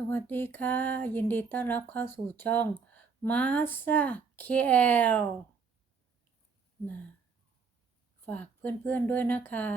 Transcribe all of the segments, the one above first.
สวัสดีค่ะ ยินดีต้อนรับเข้าสู่ช่อง Masa KL นะฝากเพื่อนๆด้วยนะคะ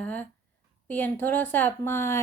เปลี่ยนโทรศัพท์ใหม่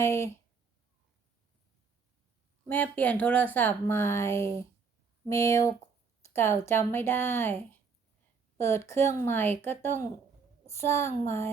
แม่เปลี่ยนโทรศัพท์ใหม่ เมลเก่าจำไม่ได้ เปิดเครื่องใหม่ก็ต้องสร้างใหม่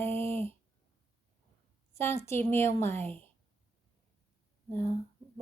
สร้าง Gmail ใหม่นะ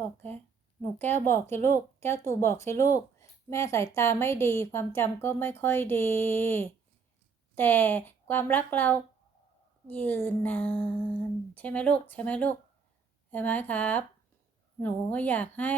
บอกแค่ หนูแก้วบอกสิลูก แก้วตู่บอกสิลูก แม่สายตาไม่ดี ความจำก็ไม่ค่อยดี แต่ความรักเรายืนนาน ใช่ไหมลูก ใช่ไหมลูก ใช่ไหมครับ หนูก็อยากให้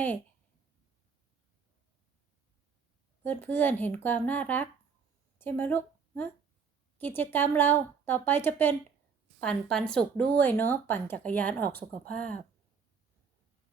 เพื่อนๆเห็นความน่ารัก ใช่ไหมลูกนะกิจกรรมเราต่อไปจะเป็นปั่นปันสุขด้วยเนาะปั่นจักรยานออกสุขภาพ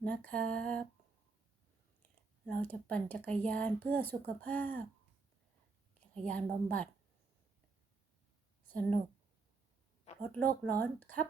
นะครับ เราจะปั่นจักรยานเพื่อสุขภาพ จักรยานบำบัด สนุก ลดโลกร้อนครับ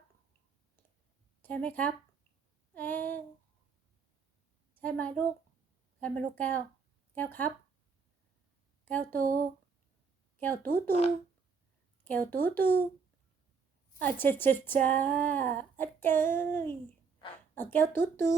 ใช่ไหมครับเอใช่ไหมลูกใช่ไหมลูกแก้ว แก้วครับ แก้วตู แก้วตูตู แก้วตูตูอาชาชาชาอาเจยเอาแก้วตูตู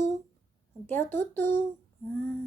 เอาแก้วตูตู อ่า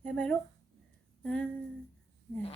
ใช่ไหมลูกอ่านะ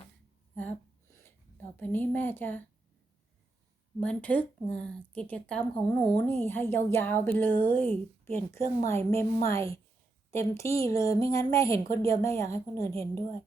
ครับ ต่อไปนี้แม่จะ บันทึกกิจกรรมของหนูนี่ให้ยาวๆไปเลย เปลี่ยนเครื่องใหม่เมมใหม่ เต็มที่เลยไม่งั้นแม่เห็นคนเดียวแม่อยากให้คนอื่นเห็นด้วย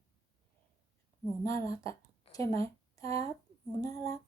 หนูน่ารักอะ่ะ ใช่ไหมครับ หนูน่ารัก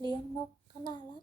เลี้ยงนกก็น่ารัก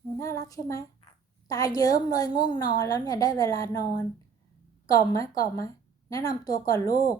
หนูน่ารักใช่ไหม ตาเยิ้มเลยง่วงนอนแล้วเนี่ยได้เวลานอน กล่อมไหมกล่อมไหมแนะนำตัวก่อนลูก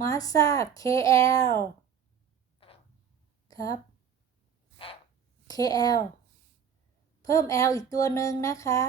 มาซา KL ครับ KL เพิ่ม L อีกตัวหนึ่งนะคะ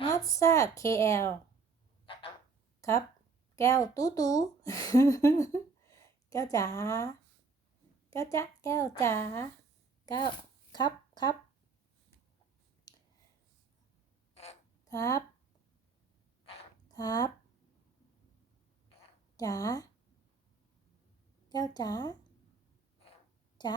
มาซา KL ครับ แก้วตู้ตู้แก้วจ๋าแก้วจ๋าแก้วจ๋าแก้วครับครับ ครับ ครับจ๋าแก้วจ๋าจ๋า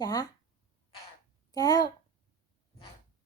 จ๋าแก้ว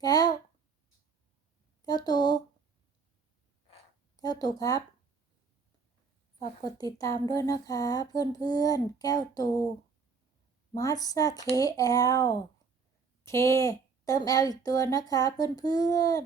แก้ว แก้วตูแก้วตูครับฝากกดติดตามด้วยนะคะ เพื่อนๆ แก้วตูมาสซาเคเอลเค เติม L อีกตัวนะคะเพื่อน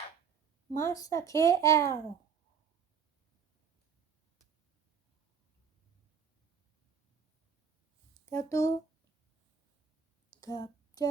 ๆมาสเคเอลแก้วตูกับใจ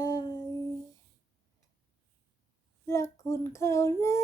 รักคุณเขาแล้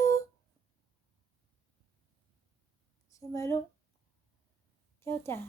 วใช่ไหมลูก แก้วจ๋า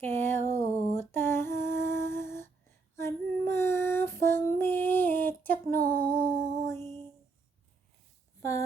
แก้วตา หันมาฟังเมฆจักหน่อย เฝ้า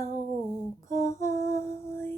คอย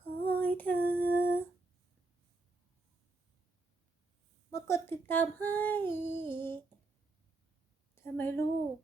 คอยเธอ มากดติดตามให้ใช่ไหมลูก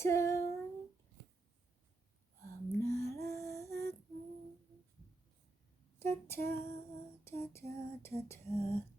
ใช่ความน่ารักจะเธอจะเธอจะเธอ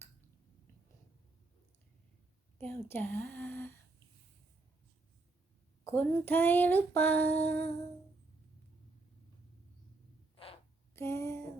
แก้วจ๋าคนไทยหรือเปล่า แก้ว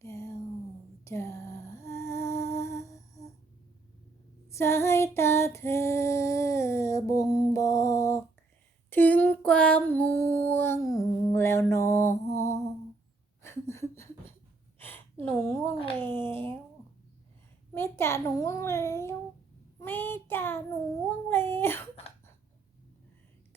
แก้วจ๋าสายตาเธอบ่งบอก ถึงความง่วงแล้วหนอหนูง่วงแล้ว แม่จ๋าหนูง่วงแล้วแม่จ๋าหนูง่วงแล้ว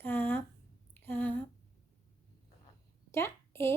ครับ ครับจ๊ะเอ๋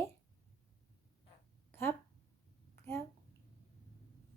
ครับแก้ว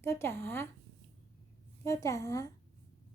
แก้วจ๋าแก้วจ๋า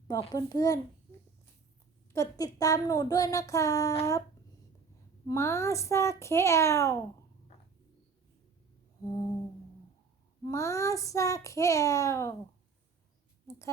บอกเพื่อนๆ กดติดตามหนูด้วยนะครับมาซาเคลมาซาเคล ከ